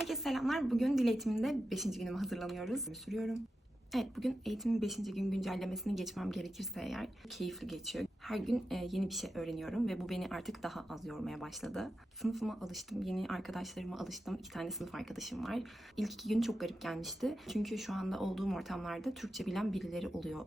Herkese selamlar. Bugün dil eğitiminde 5. günüme hazırlanıyoruz. Sürüyorum. Evet bugün eğitimin 5. gün güncellemesini geçmem gerekirse eğer keyifli geçiyor. Her gün e, yeni bir şey öğreniyorum ve bu beni artık daha az yormaya başladı. Sınıfıma alıştım, yeni arkadaşlarıma alıştım. İki tane sınıf arkadaşım var. İlk iki gün çok garip gelmişti. Çünkü şu anda olduğum ortamlarda Türkçe bilen birileri oluyor.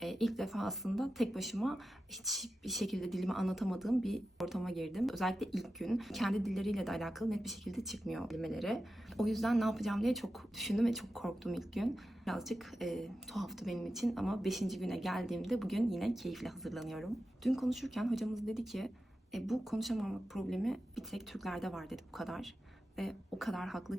E, ilk defa aslında tek başıma hiçbir şekilde dilimi anlatamadığım bir ortama girdim. Özellikle ilk gün kendi dilleriyle de alakalı net bir şekilde çıkmıyor kelimeleri. O yüzden ne yapacağım diye çok düşündüm ve çok korktum ilk gün. Birazcık e, tuhaftı benim için ama 5. güne geldiğimde bugün yine keyifle hazırlanıyorum. Dün konuşurken hocamız dedi ki e, bu konuşamamak problemi bir tek Türklerde var dedi bu kadar. Ve o kadar haklı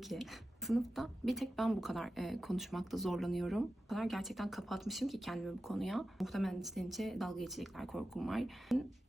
ki. Sınıfta bir tek ben bu kadar e, konuşmakta zorlanıyorum. O kadar gerçekten kapatmışım ki kendimi bu konuya. Muhtemelen içten içe dalga geçecekler korkum var.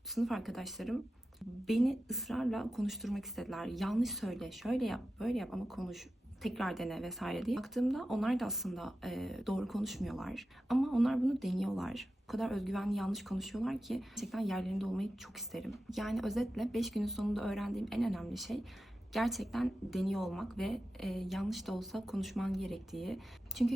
Sınıf arkadaşlarım beni ısrarla konuşturmak istediler. Yanlış söyle, şöyle yap, böyle yap ama konuş tekrar dene vesaire diye. Baktığımda onlar da aslında e, doğru konuşmuyorlar. Ama onlar bunu deniyorlar. O kadar özgüvenli yanlış konuşuyorlar ki gerçekten yerlerinde olmayı çok isterim. Yani özetle 5 günün sonunda öğrendiğim en önemli şey gerçekten deniyor olmak ve e, yanlış da olsa konuşman gerektiği. Çünkü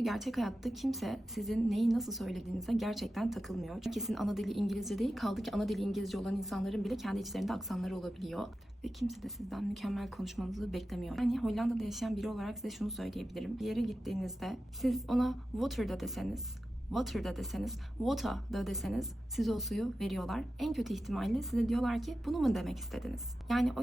gerçek hayatta kimse sizin neyi nasıl söylediğinize gerçekten takılmıyor. Herkesin ana dili İngilizce değil, kaldı ki ana dili İngilizce olan insanların bile kendi içlerinde aksanları olabiliyor. Ve kimse de sizden mükemmel konuşmanızı beklemiyor. Yani Hollanda'da yaşayan biri olarak size şunu söyleyebilirim. Bir yere gittiğinizde siz ona water da deseniz, water da deseniz, water da deseniz size o suyu veriyorlar. En kötü ihtimalle size diyorlar ki bunu mu demek istediniz? Yani o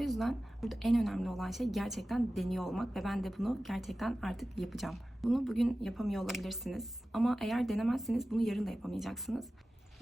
yüzden burada en önemli olan şey gerçekten deniyor olmak ve ben de bunu gerçekten artık yapacağım. Bunu bugün yapamıyor olabilirsiniz ama eğer denemezseniz bunu yarın da yapamayacaksınız.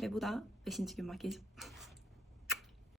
Ve bu da 5. gün makyajım.